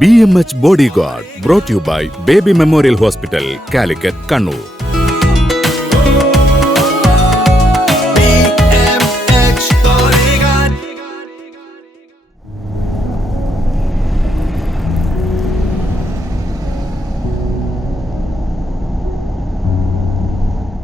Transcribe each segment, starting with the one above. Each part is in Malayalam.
B M H body guard brought you by Baby Memorial Hospital Calicut Kannur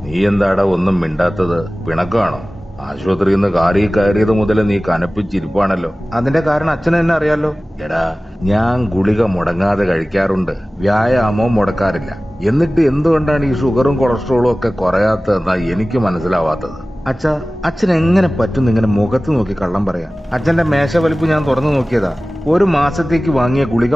നീ എന്താടാ ഒന്നും മിണ്ടാത്തത്? പിണക്കാണോ ആശുപത്രിയിൽ നിന്ന് കാറി കയറിയത് മുതൽ നീ കനപ്പിച്ചിരിപ്പാണല്ലോ. അതിന്റെ കാരണം അച്ഛൻ തന്നെ അറിയാലോ. എടാ ഞാൻ ഗുളിക മുടങ്ങാതെ കഴിക്കാറുണ്ട്. വ്യായാമവും മുടക്കാറില്ല. എന്നിട്ട് എന്തുകൊണ്ടാണ് ഈ ഷുഗറും കൊളസ്ട്രോളും ഒക്കെ കുറയാത്തതെന്നാ എനിക്ക് മനസ്സിലാവാത്തത്? അച്ഛ അച്ഛൻ എങ്ങനെ പറ്റും ഇങ്ങനെ മുഖത്ത് നോക്കി കള്ളം പറയാം അച്ഛന്റെ മേശ വലിപ്പ് ഞാൻ തുറന്നു നോക്കിയതാ. ഒരു മാസത്തേക്ക് വാങ്ങിയ ഗുളിക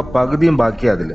പകുതിയും ബാക്കിയാ അതിൽ.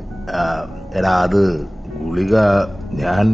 അത് ഗുളിക ഞാൻ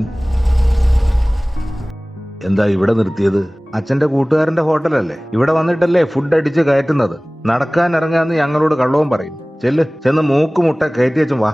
എന്താ ഇവിടെ നിർത്തിയത്? അച്ഛന്റെ കൂട്ടുകാരന്റെ ഹോട്ടലല്ലേ? ഇവിടെ വന്നിട്ടല്ലേ ഫുഡ് അടിച്ച് കയറ്റുന്നത്? നടക്കാൻ ഇറങ്ങാന്ന് ഞങ്ങളോട് കള്ളവും പറയും. ചെല്ല്. ചെന്ന് മൂക്ക് മുട്ട കയറ്റി വെച്ചും വാ.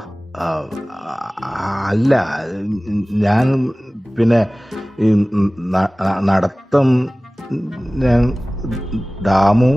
അല്ല ഞാൻ പിന്നെ ഈ നടത്തം ഞാൻ ദാമു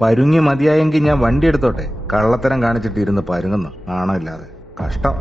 പരുങ്ങി മതിയായെങ്കിൽ ഞാൻ വണ്ടി എടുത്തോട്ടെ. കള്ളത്തരം കാണിച്ചിട്ട് ഇരുന്ന് പരുങ്ങുന്നു. ആണല്ലാതെ കഷ്ടം.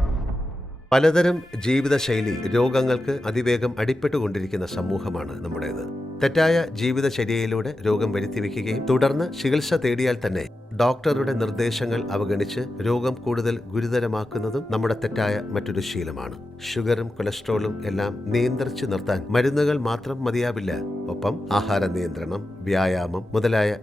പലതരം ജീവിതശൈലി രോഗങ്ങൾക്ക് അതിവേഗം അടിപ്പെട്ടുകൊണ്ടിരിക്കുന്ന സമൂഹമാണ് നമ്മുടേത്. തെറ്റായ ജീവിതചര്യയിലൂടെ രോഗം വരുത്തിവെക്കുകയും തുടർന്ന് ചികിത്സ തേടിയാൽ തന്നെ ഡോക്ടറുടെ നിർദ്ദേശങ്ങൾ അവഗണിച്ച് രോഗം കൂടുതൽ ഗുരുതരമാക്കുന്നതും നമ്മുടെ തെറ്റായ മറ്റൊരു ശീലമാണ്. ഷുഗറും കൊളസ്ട്രോളും എല്ലാം നിയന്ത്രിച്ചു നിർത്താൻ മരുന്നുകൾ മാത്രം മതിയാവില്ല. ഒപ്പം ആഹാര നിയന്ത്രണം വ്യായാമം മുതലായ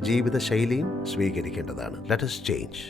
ജീവിതശൈലിയും സ്വീകരിക്കേണ്ടതാണ്. Let's change.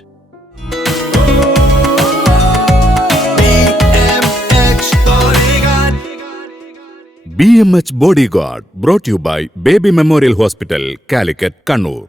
B M H body guard brought you by Baby Memorial Hospital Calicut Kannur